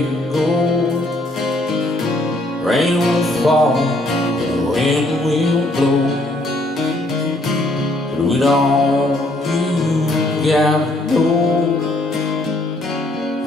way go. Rain will fall, and wind will blow. Do it all you got to know.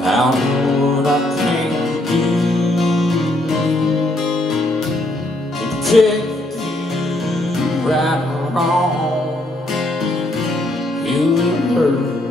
I know what I can do to protect you right or wrong. You and her.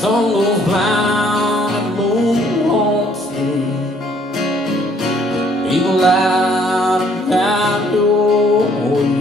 Sun goes blind and the moon won't stay. Be the light and guide your way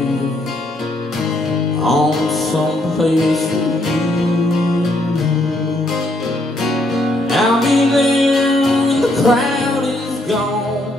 on someplace with you. I'll be there when the crowd is gone.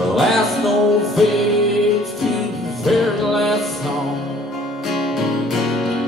The last note fades to the very last song.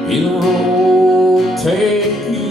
Be the road take you.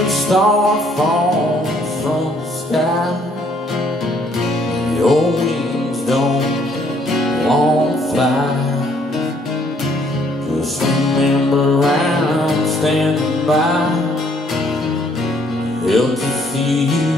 Your star falls from the sky, wings don't Just remember I'm standing by, help to see you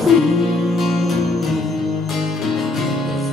through.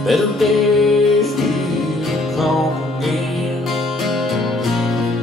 Better days will come again.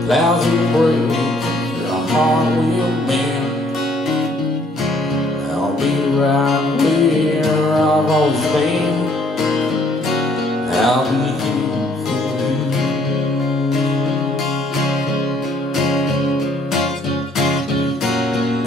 Clouds will break, your heart will mend. I'll be right where I've always been. I'll be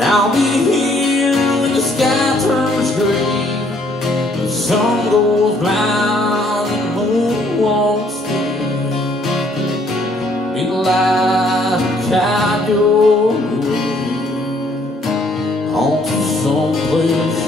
I'll be here when the sky turns gray. The sun goes and the moon won't stay. Be guide your way on to someplace.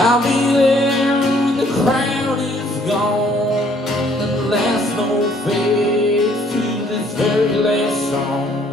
I'll be there when the crowd is gone and the last no fades to this very last song.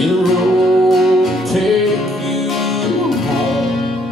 The road take you home.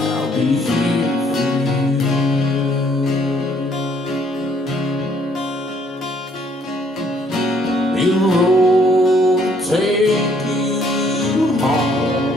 I'll be here for you. Road take you home.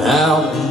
I'll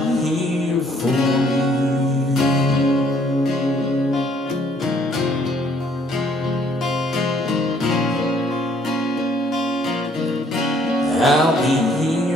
I'll be here.